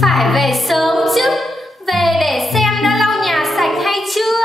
Phải về sớm chứ. Về để xem đã lau nhà sạch hay chưa?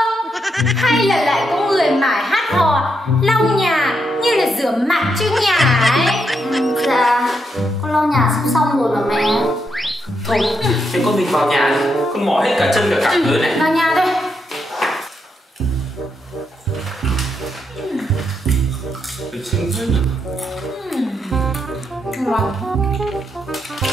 Hay là lại có người mải hát hò Lau nhà như là rửa mặt chứ nhà ấy? Ừ, dạ, con lau nhà xong xong rồi mà mẹ. Thôi, thế con mình vào nhà đi Con mỏi hết cả chân cả cẳng ừ, rồi này. Vào nhà thôi.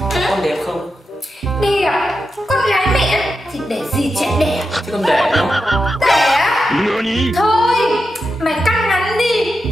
Con đẹp không? Đẹp Con gái mẹ. Thì để gì trẻ đẹp Thế con để nó Để á Thôi Mày cắt ngắn đi.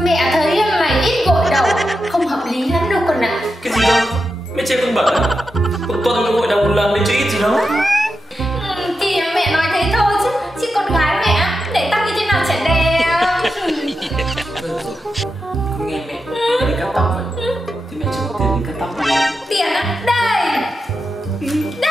Mẹ thấy mày ít gội đầu. Không hợp lý lắm đâu con ạ. Cái gì đâu? Mẹ chê con bẩn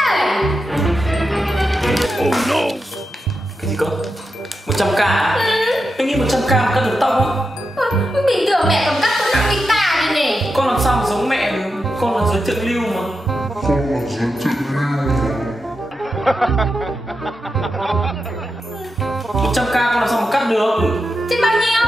Đây Cái gì cơ? 100k à? Anh nghĩ 100k mà cắt được tóc á? Ừ, Bình thường mẹ còn cắt con 50k đi nè Con làm sao mà giống mẹ được? Con là giới thượng lưu mà một trăm k con làm sao mà cắt được Thế bao nhiêu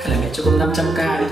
hay là mẹ cho con 500 k đi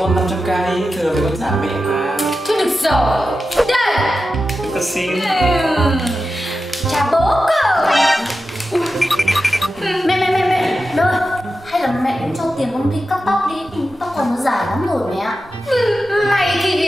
con 500 k đi thừa với con giả mẹ mà. Thôi được rồi. Đây. Con xin. Ừm, Chà bố cơ. Ui. Mẹ mẹ mẹ mẹ. Nơi Hay là mẹ cũng cho tiền con đi cắt tóc đi. Tóc còn nó dài lắm rồi mẹ ạ. Mày thì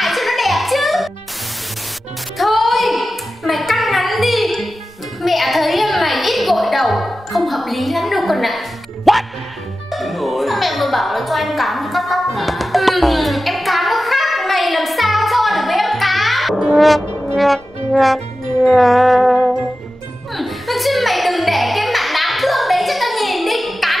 ừ, Chứ mày đừng để cái mặt đáng thương đấy cho tao nhìn đi con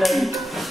đây?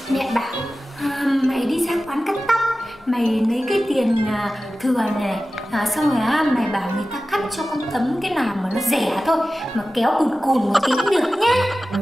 Mẹ bảo à, Mày đi ra quán cắt tóc Mày lấy cái tiền à, thừa này à, Xong rồi á, mày bảo người ta cắt cho con tấm cái nào mà nó rẻ thôi Mà kéo cùn cùn một tí cũng được nhá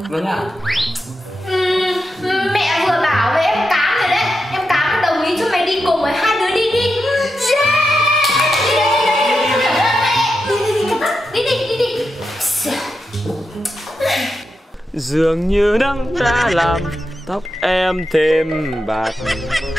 vâng ạ Dường như nắng đã làm tóc em thêm bạc.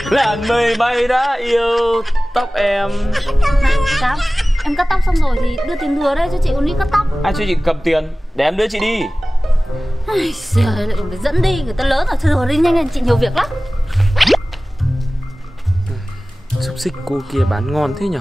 Làn mây bay đã yêu tóc em. Cám Em cắt tóc xong rồi thì đưa tiền thừa đây cho chị còn đi cắt tóc. Ai cho chị cầm tiền để em đưa chị đi. Ai giời lại còn phải dẫn đi Người ta lớn rồi thôi rồi đi nhanh lên chị nhiều việc lắm. Xúc xích cô kia bán ngon thế nhở?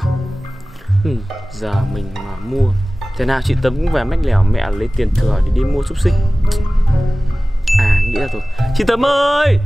Ừ, Giờ mình mà mua Thế nào chị Tấm cũng về mách lèo mẹ lấy tiền thừa để đi mua xúc xích nghĩ ra rồi Chị Tấm ơi!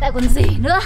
Lại còn gì nữa?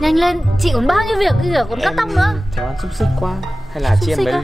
Nhanh lên chị còn bao nhiêu việc bây giờ còn cắt tóc nữa. Cháu ăn xúc xích quá. Hay là chị em lấy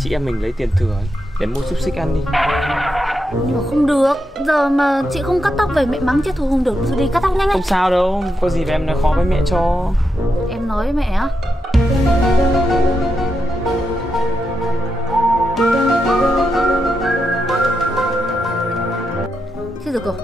chị em mình lấy tiền thừa ấy, để mua xúc xích ăn đi. Nhưng mà không được. Giờ mà chị không cắt tóc về mẹ mắng chết thôi không được. Thôi đi cắt tóc nhanh lên. Không sao đâu Có gì mà em nói khó với mẹ cho. Em nói với mẹ á. Thế được rồi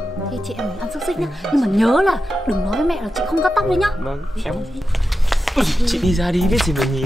chị em mình ăn xúc xích nhá. Nhưng mà nhớ là đừng nói với mẹ là chị không cắt tóc đấy nhá. Vâng em. Ui, Chị đi ra đi biết gì mà nhìn.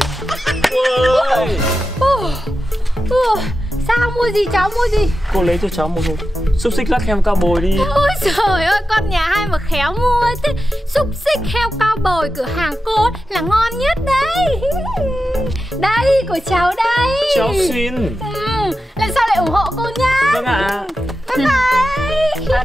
Sao mua gì cháu mua gì? Cô lấy cho cháu một hộp Xúc xích lắc heo cao bồi đi. Ôi trời ơi con nhà ai mà khéo mua thế? Xúc xích heo cao bồi cửa hàng cô là ngon nhất đấy. Đây của cháu đây. Cháu xin. Ừ, Lần sau lại ủng hộ cô nhá? Vâng ạ. À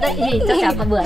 đây thì cho cháu có bưởi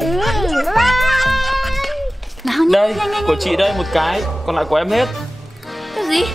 Nào nhanh Đây nhanh nhanh của chị đây một cái Còn lại của em hết. Cái gì?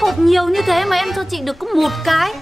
Hộp nhiều như thế mà em cho chị được có một cái.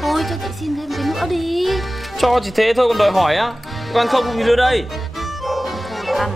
Thôi cho chị xin thêm cái nữa đi. Cho chỉ thế thôi còn đòi hỏi á. Còn không thì đưa đây. Thôi ăn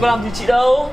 có làm gì chị đâu.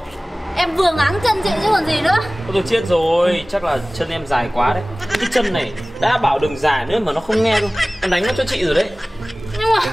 Em vừa ngáng chân chị chứ còn gì nữa. Ôi tôi chết rồi. Chắc là chân em dài quá đấy. Cái chân này đã bảo đừng dài nữa mà nó không nghe đâu. Em đánh nó cho chị rồi đấy. Nhưng mà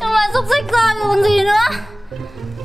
Nhưng mà xúc xích ra còn gì nữa.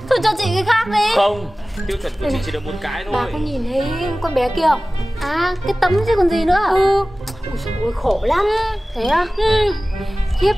Thôi cho chị cái khác đi. Không Tiêu chuẩn của chị chỉ được một cái Bà thôi. có nhìn thấy con bé kia không? À cái tấm chứ còn gì nữa. Ừ Ui dồi ôi khổ lắm. Thế à ừ. Khiếp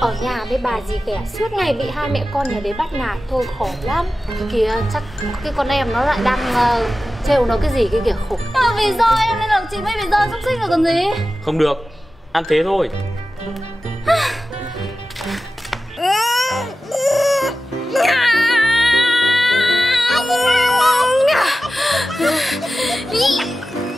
ở nhà với bà dì ghẻ Suốt ngày bị hai mẹ con nhà đấy bắt nạt. Thôi khổ lắm. Kìa chắc cái con em nó lại đang uh, trêu nó cái gì cái kìa khổ. À, Vì do em nên là chị mới bị do xúc xích rồi còn gì? Không được. Ăn thế thôi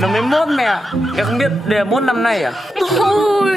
à nó mới mốt mẹ. À? Em không biết là mốt năm nay à? Ôi.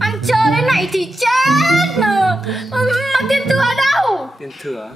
Ăn chơi thế này thì chết mà. Mà tiền thừa đâu? Tiền thừa?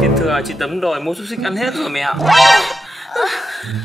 Tiền thừa chị Tấm đòi mua xúc xích ăn hết rồi mẹ ạ.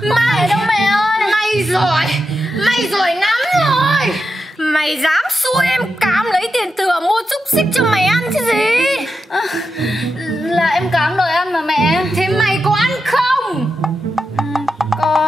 Mày đâu mẹ ơi Mày rồi Mày rồi lắm rồi. Mày dám xui em cám lấy tiền thừa mua xúc xích cho mày ăn chứ gì? Là em cám đòi ăn mà mẹ. Thế mày có ăn không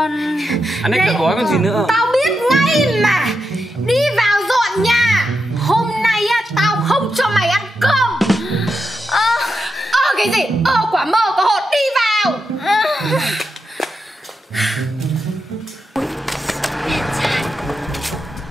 Con Ăn hết cả gói còn gì nữa? Tao biết ngay mà. Đi vào dọn nhà. Hôm nay á tao không cho mày ăn cơm. Ơ Ơ cái gì? Ơ quả mơ có hột đi vào. Ờ.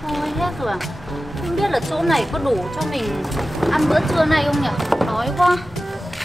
Thôi hết rồi à? Không biết là chỗ này có đủ cho mình ăn bữa trưa nay không nhỉ? Đói quá.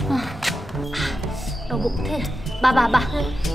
À, Đau bụng thế Bà bà bà.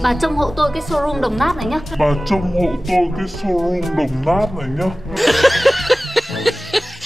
Bà trông hộ tôi cái showroom đồng nát này nhá. Bà trông hộ tôi cái showroom đồng nát này nhá.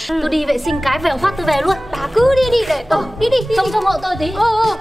Tôi đi vệ sinh cái về phát tôi về luôn. Bà cứ đi đi để tôi. Đi đi đi Trông trông hộ tôi tí. Ừ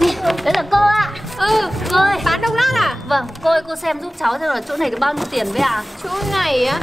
Nè, Đấy là cô ạ. Ừ Cô ơi Bán đồng nát à? Vâng cô ơi cô xem giúp cháu xem là chỗ này được bao nhiêu tiền với à Chỗ này á?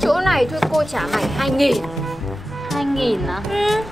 Chỗ này thôi cô trả mày 2 nghìn. Hai nghìn à ừ.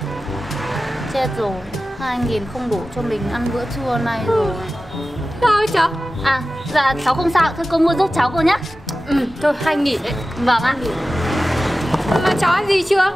Chết rồi. Hai nghìn không đủ cho mình ăn bữa trưa nay rồi. Thôi cháu? À dạ cháu không sao Thôi cô mua giúp cháu cô nhá. Ừ thôi 2 nghìn đấy. Vâng ạ. Mà cháu ăn gì chưa?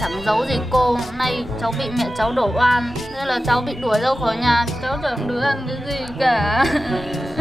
Chẳng giấu gì cô. Hôm nay cháu bị mẹ cháu đổ oan. Nên là cháu bị đuổi ra khỏi nhà. Cháu chẳng đứa ăn cái gì cả.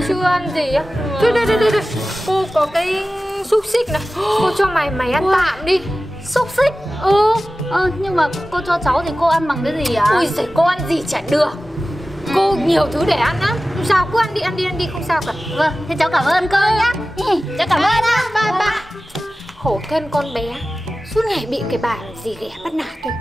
Chưa ăn gì á? Thôi đây đây đây đây Cô có cái xúc xích này Cô cho mày mày ăn tạm đi. Xúc xích? Ừ Ờ nhưng mà cô cho cháu thì cô ăn bằng cái gì ạ? Ui giời cô ăn gì chả được. Cô nhiều thứ để ăn lắm Không sao cứ ăn đi ăn đi ăn đi không sao cả. Vâng thế cháu cảm ơn cô nhá. Cháu cảm ơn ạ ba ba Khổ thân con bé. Suốt ngày bị cái bà gì ghẻ bắt nạt thôi